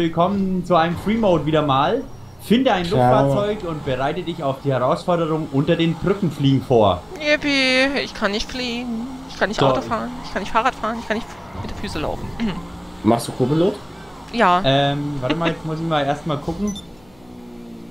Willkommen zu einem Free Mode wieder mal. Finde ein Ciao. Luftfahrzeug und bereite dich auf die Herausforderung unter den Brückenfliegen vor. Yippie, ich kann nicht fliegen. Ich kann nicht So. Auto fahren. Ich kann nicht Fahrrad fahren. Ich kann nicht mit den Füßen laufen. Machst du Co-Pilot? Ja. Ähm, warte mal, jetzt muss ich mal erstmal gucken,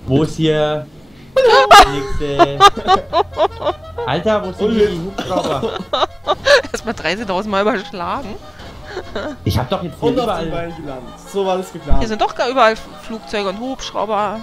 wo ist hier nächste... Alter, wo sind hier die Hubschrauber? Erstmal 30.000 Mal überschlagen. Ich hab doch jetzt hier Und überall... Gelandet. So war das geplant. Hier sind doch gar überall Flugzeuge und Hubschrauber.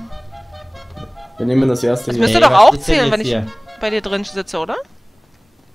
Wir nehmen das erste Das müsste Nee, doch auch zählen, wenn ich hier? bei dir drin sitze, oder?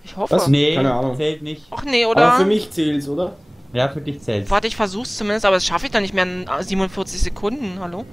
Ich hoffe. Was? Nee, Keine Ahnung. zählt nicht. Ach nee, Aber oder? für mich zählt's, oder? Ja, für dich zählt. Warte, ich versuch's zumindest, aber das schaffe ich dann nicht mehr in 47 Sekunden. Hallo?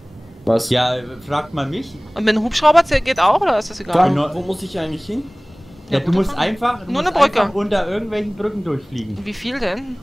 Was? Ja, fragt mal mich. Und mit einem Hubschrauber zählt- geht auch, oder ist das egal? Dann, wo muss ich eigentlich hin? Ja, Ja, du musst einfach, du Nur musst eine Brücke. einfach unter irgendwelchen Brücken durchfliegen. Wie viel denn?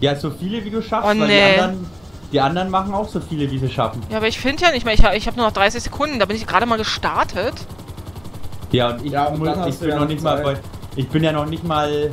Ja, so viele wie du schaffst, Oh, weil nee. die anderen, die anderen machen auch so viele, wie sie schaffen. Ja, aber ich finde ja nicht mehr. Ich, ich habe nur noch 30 Sekunden. Da bin ich gerade mal gestartet. Ja, und ich, Ja, und muss, ich du bin ja noch nicht mal bei, Zeit. ich bin ja noch nicht mal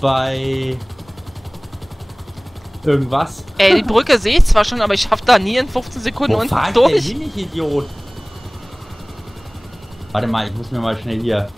bei irgendwas. Ey, die Brücke sehe ich zwar schon, aber ich schaffe da nie in 15 Sekunden Wo unten fahr ich denn durch. hin, ich Idiot? Warte mal, ich muss mir mal schnell hier.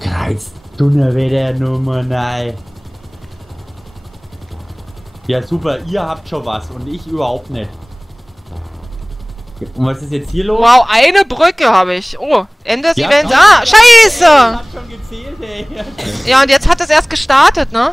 Kreis, Donnerwetter-Nummer, nein. Ja, super, ihr habt schon was und ich überhaupt nicht. Und was ist jetzt hier los? Wow, eine Brücke habe ich. Oh, Ende des Ja, Events. Ah, scheiße! hat schon gezählt, ey. Ja, und jetzt hat es erst gestartet, ne?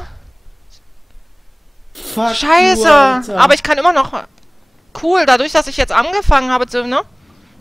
Fuck Scheiße! Alter. Aber ich kann immer noch... Cool, dadurch, dass ich jetzt angefangen habe, zu, ne?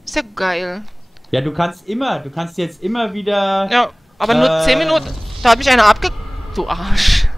Ist ja geil. Ja, du kannst immer, du kannst jetzt immer wieder. Ja, aber nur Äh. 10 Minuten. Da hat mich einer abge... Du Arsch.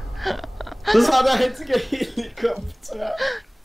Das war der einzige Helikopter.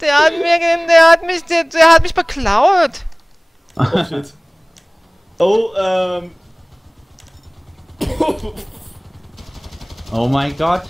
Der hat mir... Der hat mich... Der, der hat mich beklaut. Oh shit. Oh, ähm. Oh mein Gott.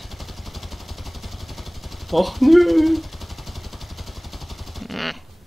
Och nö.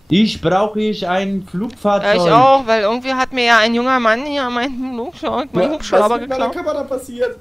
Ich brauche ich ein Ja, Flugfahrzeug. ich auch, weil irgendwie hat mir ja ein junger Mann hier meinen Hubschrauber, meinen Hubschrauber Was ist mit meiner geklaut. Kamera passiert?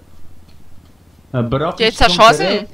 Da brauch Der ist zerschossen. Konkurrenz.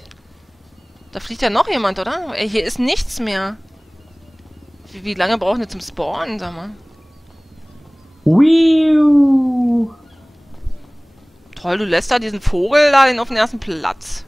Da fliegt ja noch jemand, oder? Ey, hier ist nichts mehr. Wie, wie lange brauchen wir zum Spawnen, sag mal? Wiu. Toll, du lässt da diesen Vogel da den auf den ersten Platz.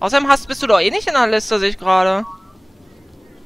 Außerdem hast, bist du doch eh nicht in der Liste, sehe ich gerade.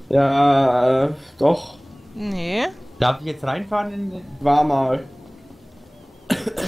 Ja, äh, doch. Nee. Darf ich jetzt reinfahren in den... War mal.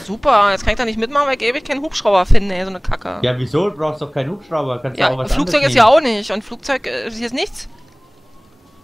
Super, jetzt kann ich da nicht mitmachen, weil ich ewig keinen Hubschrauber finde, ey, so eine Kacke. Ja, wieso? Du brauchst doch keinen Hubschrauber. Kannst du Ja, auch was Flugzeug anderes ist ja auch nicht. Und Flugzeug, äh, hier ist nichts.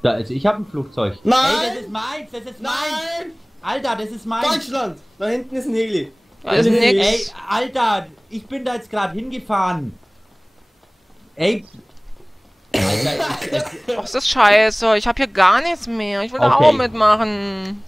Da, also ich habe ein Flugzeug. Nein! Ey, das ist meins, das ist meins. Nein! Alter, das ist meins. Deutschland! Da hinten ist ein Heli. Da ist nix. Ey, Alter, ich bin da jetzt gerade hingefahren. Ey. Alter, ich, es, Ach, ist das scheiße. Ich habe hier gar nichts mehr. Ich will da Okay. auch mitmachen.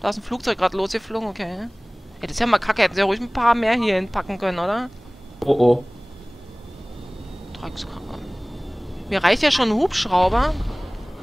Da ist ein Flugzeug gerade losgeflogen, okay. Ey, das ist ja mal kacke. Hätten sie ja ruhig ein paar mehr hier hinpacken können, oder? Oh oh. Dreckskacke. Mir reicht ja schon ein Hubschrauber.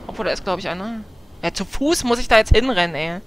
Obwohl, da ist, glaube ich, einer. Ja, zu Fuß muss ich da jetzt hinrennen, ey.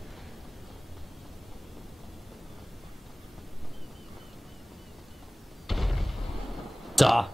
da.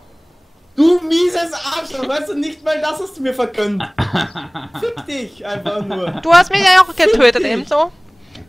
Du mieses Arschloch, weißt du nicht mal das hast du mir vergönnt. Fick dich einfach nur. Du hast mich ja auch getötet, dich.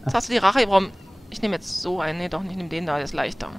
Jetzt hast du die Rache. Warum? Ich nehme jetzt so einen. Nee, doch nicht. Ich nehme den da. Der ist leichter.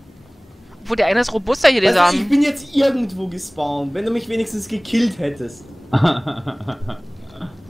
Obwohl, der eine ist robuster hier, dieser. Weißt du, ich bin jetzt irgendwo gespawnt, wenn du mich wenigstens gekillt hättest.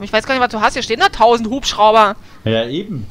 Ich weiß gar nicht, was du hast. Hier stehen da tausend Hubschrauber. Ja, eben.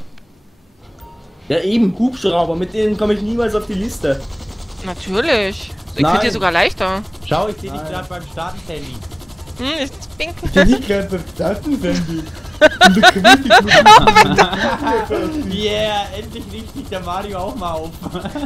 Ja eben, Hubschrauber, mit denen komme ich niemals auf die Liste. Natürlich. Ich finde die sogar leichter. Schau, ich sehe dich gerade beim Starten, Sandy. Hm, ich bin Ich gerade beim Daten, Sandy. Yeah, endlich riecht sich der Mario auch mal auf.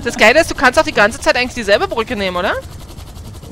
Das Geile ist, du kannst auch die ganze Zeit eigentlich dieselbe Brücke nehmen, oder?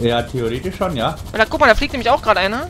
ja, theoretisch schon, ja. Oder guck mal, da fliegt nämlich auch gerade einer.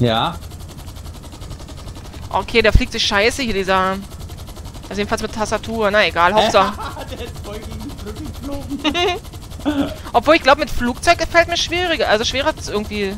Ja. Okay, der fliegt sich scheiße hier, dieser. Also jedenfalls mit Tastatur. Na egal, Hauptsache. der ist voll gegen die Brücke geflogen. Obwohl ich glaube, mit Flugzeug fällt mir schwieriger. Also schwerer ist irgendwie.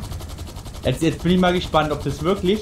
Jetzt, jetzt bin ich mal gespannt, ob das wirklich...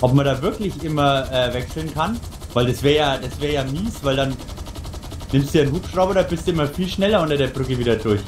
Ob man da wirklich immer äh, wechseln kann. Weil das wäre ja, das wäre ja mies, weil dann nimmst du ja einen Hubschrauber, da bist du immer viel schneller unter der Brücke wieder durch.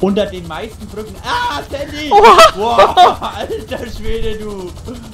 Unter den meisten Brücken. Ah, Sandy! Oh. Wow, alter Schwede, du.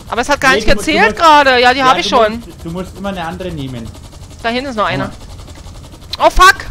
Aber es hat gar Nee, nicht gezählt gerade. Ja, die Ja, habe ich schon. Musst, du musst immer eine andere nehmen. Da hinten ist noch einer. Oh fuck!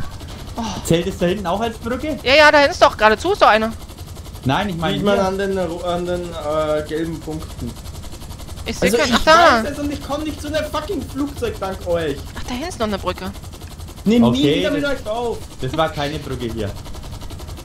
Zählt es da hinten auch als Brücke? Ja, ja, da hinten ist doch geradezu ist doch einer. Nein, ich meine Sieht man an den, an den äh, gelben Punkten. Ich sehe Also keinen. ich Ach da! weiß es und ich komme nicht zu einem fucking Flugzeug dank euch. Ach, da hinten ist noch eine Brücke. Nimm Okay, nie wieder mit euch auf. Das war keine Brücke hier.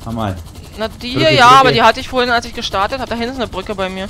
Mach mal. Na, die Brücke, hier, ja, Brücke. aber die hatte ich vorhin, als ich gestartet habe. Da hinten ist eine Brücke bei mir.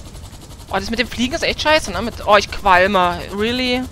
Oh, das mit dem Fliegen ist echt scheiße, ne? Mit, oh, ich qualme. Really?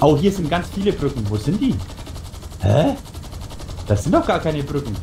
Oh, hier sind ganz viele Brücken. Wo sind die? Hä? Das sind doch gar keine Brücken.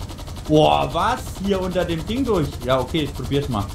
Boah, was? Hier unter dem Ding durch. Ja, okay, ich probier's mal.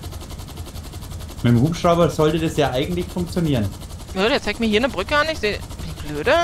Mit dem Hubschrauber sollte das ja eigentlich funktionieren. Ja, der zeigt mir hier eine Brücke an. Ich sehe. Wie blöde.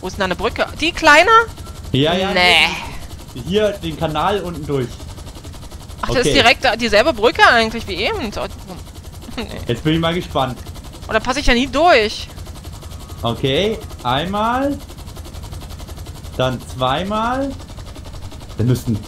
Wo ist denn da eine Brücke? Die kleine? Ja, ja. Nee. Hier den Kanal unten durch. Ach, das ist Okay. direkt dieselbe Brücke eigentlich wie eben. Oh, nee. Jetzt bin ich mal gespannt. Oh, da passe ich ja nie durch. Okay, einmal. Dann zweimal. Dann müssten.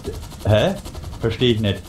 Hä? Verstehe ich nicht.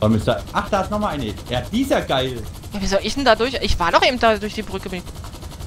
Warum ist da. Ach, da ist nochmal eine. Ja, die ist ja geil. Ja, wie soll ich denn da durch? Ich war doch eben da durch die Brücke.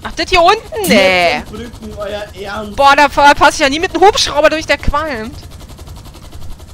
Ach, das hier unten? Nee. 14 Brücken. Boah, da passe ich ja nie mit einem Hubschrauber durch, der qualmt.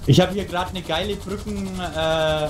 Ich habe hier gerade eine geile Brücken äh,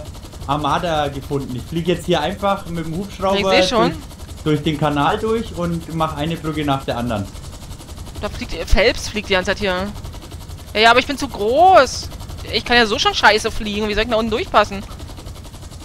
Armada gefunden. Ich fliege jetzt hier einfach mit dem Hubschrauber Ich seh schon. Durch, durch den Kanal durch und mache eine Brücke nach der anderen. Da fliegt Phelps fliegt die ganze Zeit hier. Ja, ja, aber ich bin zu groß. Ich kann ja so schon scheiße fliegen. Wie soll ich da unten durchpassen?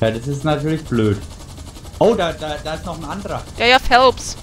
Ja, das ist natürlich blöd. Oh, da, da, da ist noch ein anderer. Ja, ja, Phelps.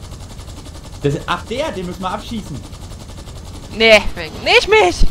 Das, ach, der, den müssen wir abschießen. Nee, nicht mich.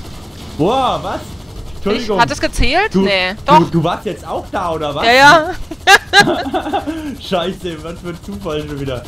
Boah, was? Ich, Entschuldigung. hat es gezählt? du, nee. Du, Doch. du warst jetzt auch da, oder was? Ja, ja. Scheiße, was für ein Zufall schon wieder.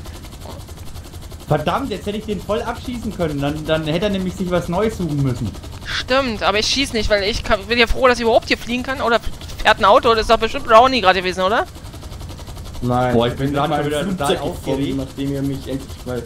Verdammt, jetzt hätte ich den voll abschießen können. Dann, dann hätte er nämlich sich was Neues suchen müssen. Stimmt, aber ich schieß nicht, weil ich kann, bin ja froh, dass ich überhaupt hier fliegen kann. Oder fährt ein Auto. Das ist doch bestimmt Brownie gerade gewesen, oder? Nein, Boah, ich bin grad mal wieder total aufgeregt. nachdem ihr mich endlich mal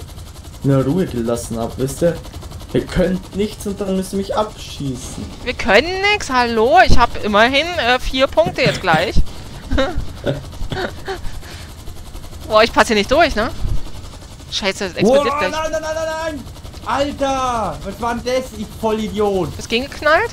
in der Ruhe gelassen habt, wisst ihr? Ihr könnt nichts und dann müsst ihr mich abschießen. Wir können nix. Hallo, ich habe immerhin äh, vier Punkte jetzt gleich. Boah, ich passe hier nicht durch, ne? Scheiße, es Boah, explodiert nein, gleich. nein, nein, nein, nein! Alter, was war denn das? Ich Vollidiot. Ist gegengeknallt?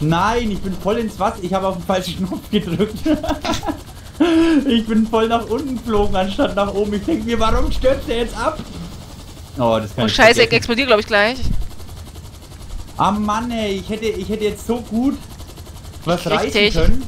Nein, ich bin voll ins Wasser. Ich habe auf den falschen Knopf gedrückt. ich bin voll nach unten geflogen, anstatt nach oben. Ich denke mir, warum stürzt er jetzt ab? Oh, das kann Oh ich scheiße, ich vergessen. explodiere glaube ich gleich. Ah Mann, ey, ich hätte, ich hätte jetzt so gut was reißen Richtig. können.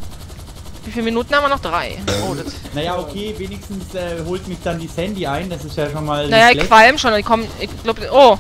Wie viele Minuten haben wir noch? Drei. Oh, das. Naja, okay, wenigstens äh, holt mich dann die Sandy ein. Das ist ja schon mal. Naja, ich qualm schon. Ich komm, ich glaube, oh.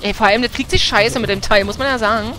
Ey, vor allem, das fliegt sich scheiße mit dem Teil, muss man ja sagen.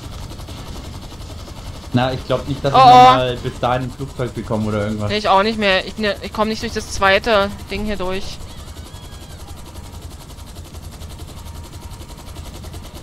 Na, ich glaube nicht, dass Oh, ich oh. nochmal bis dahin ein Flugzeug bekomme oder irgendwas. Nee, ich auch nicht mehr. Ich, ne, ich komme nicht durch das zweite Ding hier durch.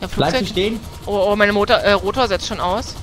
Ja, Bleibst du Flugzeug. stehen? Oh, oh, meine Motor, äh, Rotor setzt schon aus.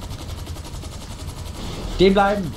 Stehen bleiben.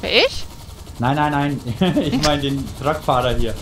Wer ich? Nein, nein, nein. ich meine den Truckfahrer hier.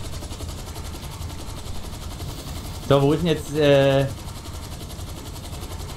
So, wo ist denn jetzt äh,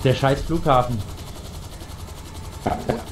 der scheiß Flughafen?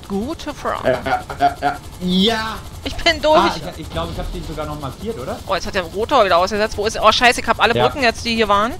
Gute Frage. Ja, ja, ja, ja. ja. Ich bin durch. Ah, ich ich glaube, ich habe den sogar noch markiert, oder? Oh, jetzt hat der Rotor wieder ausgesetzt. Wo ist Oh, scheiße, ich habe alle Ja. Brücken jetzt, die hier waren.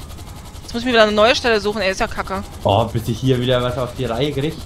Jetzt muss ich mir wieder eine neue Stelle suchen. Ey, ist ja kacke. Oh, bis ich hier wieder was auf die Reihe kriege.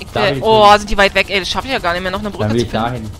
Ich Da will, will ich oh, hin. sind die weit weg. Ey, das schaffe ich ja gar nicht mehr, noch eine Brücke Dann will zu ich finden. dahin.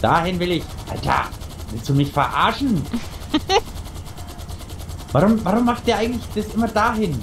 Dahin will ich. Alter, willst du mich verarschen? warum, warum macht der eigentlich das immer dahin?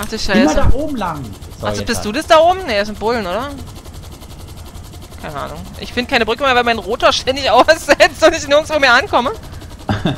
Ach du Immer Scheiße. da oben lang. So, Ach, jetzt bist hat- du das da oben? Ne, das sind Bullen, oder? Keine Ahnung. Ich finde keine Brücke mehr, weil mein Rotor ständig aussetzt und ich nirgendwo mehr ankomme.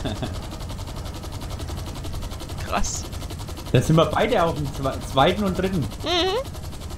Krass. Dann sind wir beide auf dem zwe- zweiten und dritten. Mhm.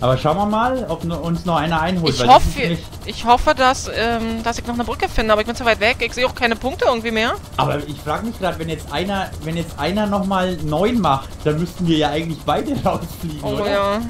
Aber schauen wir mal, ob uns noch einer einholt. Ich hoffe, ich hoffe, dass, ähm, dass ich noch eine Brücke finde, aber ich bin zu weit weg. Ich sehe auch keine Punkte irgendwie mehr. aber ich frage mich gerade, wenn jetzt einer, wenn jetzt einer nochmal neun macht, dann müssten wir ja eigentlich beide rausfliegen, Oh oder? ja.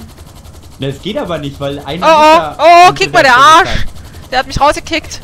Na, Es geht aber nicht, weil Oh, einer. muss oh, ja oh, unter kick mal, der Arsch! sein. Der hat mich rausgekickt.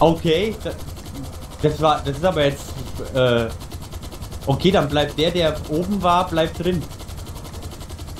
Okay, da- das war, das ist aber jetzt, äh, Okay, dann bleibt der, der oben war, bleibt drin.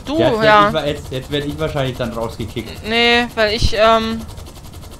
Du, ja. Jetzt jetzt werde ich wahrscheinlich dann rausgekickt. Nee, weil ich, ähm,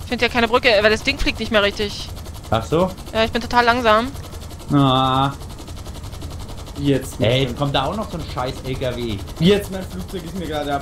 finde ja keine Brücke, weil das Ding fliegt nicht mehr richtig. Ach so? Ja, ich bin total langsam. Ah. Jetzt. Ey, jetzt kommt da auch noch so ein scheiß LKW. Jetzt, mein Flugzeug ist mir gerade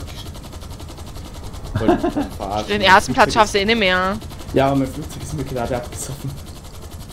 ich verarschen. Den ersten Platz schaffst du eh nicht mehr. Ja, aber mein Flugzeug ist mir gerade abgesoffen.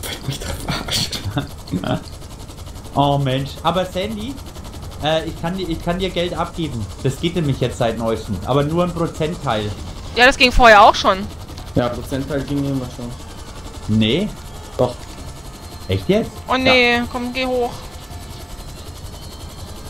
Wollte mich drauf verarschen. Oh Mensch. Aber Sandy, äh, ich, kann, dir- ich kann dir Geld abgeben. Das geht nämlich jetzt seit neuestem. Aber nur ein Prozentteil. Ja, das ging vorher auch schon. Ja, Prozentteil ging immer schon. Nee? Doch. Echt jetzt? Oh nee, komm, geh hoch.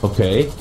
Okay.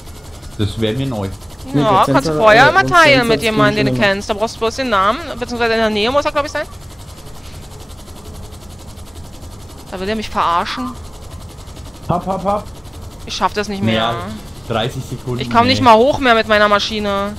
Das wäre mir neu. Ja, kannst du vorher Prozentsatz teilen mit jemandem, den du kennst. Da brauchst du bloß den Namen, beziehungsweise in der Nähe muss er, glaube ich, sein. Da will er mich verarschen. Hopp, hopp, hopp. Ich schaff das nicht mehr. Ja, 30 Sekunden. Ich komme nicht nee. mal hoch mehr mit meiner Maschine.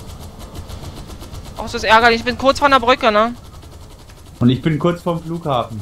Oh, es ist ärgerlich. Ich bin kurz vor der Brücke, ne? Und ich bin kurz vorm Flughafen.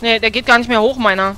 Nee, der geht gar nicht mehr hoch, meiner.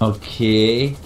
Okay.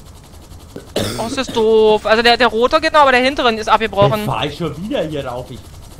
Oh, ist doof. Also der, der rote geht noch, aber der hintere ist Jetzt abgebrochen. fahr ich schon wieder hier rauf, ich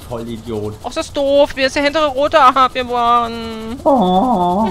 Vollidiot. Oh, es ist doof. Mir ist der hintere rote abgebrochen. Oh.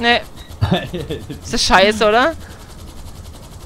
nee, ist das scheiße, oder?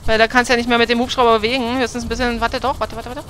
Weil da kannst du ja nicht mehr mit dem Hubschrauber bewegen. Höchstens ein bisschen... Warte doch, warte, warte, warte.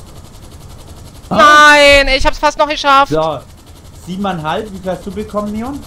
Nein, ich hab's fast noch geschafft. so. Siebeneinhalb, wie viel hast du bekommen, Neon?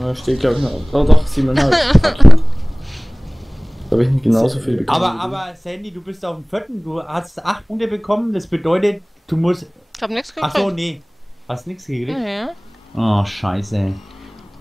Ja, steht glaube ich noch. Oh doch, siebeneinhalb. da habe ich nicht genauso viel bekommen. Aber, aber Sandy, du bist auf dem vierten. Du hast acht Punkte bekommen. Das bedeutet, du musst. Ich hab nichts gekriegt. Ach so, nee. Hast nichts gekriegt? Nee, Oh, scheiße.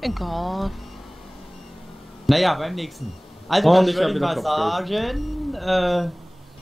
egal. Naja, beim nächsten. Also, Und dann ich würde hab ich mal wieder sagen, äh,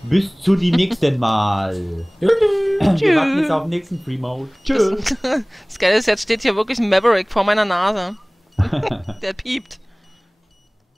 bis zu die nächsten Mal. Wir warten jetzt auf den nächsten Free Mode. Tschüss. Das Geile ist, jetzt steht hier wirklich ein Maverick vor meiner Nase. Der piept.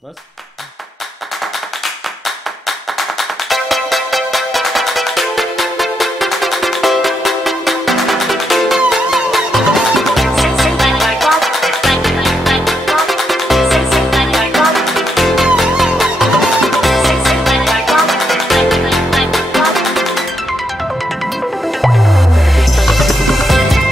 Was?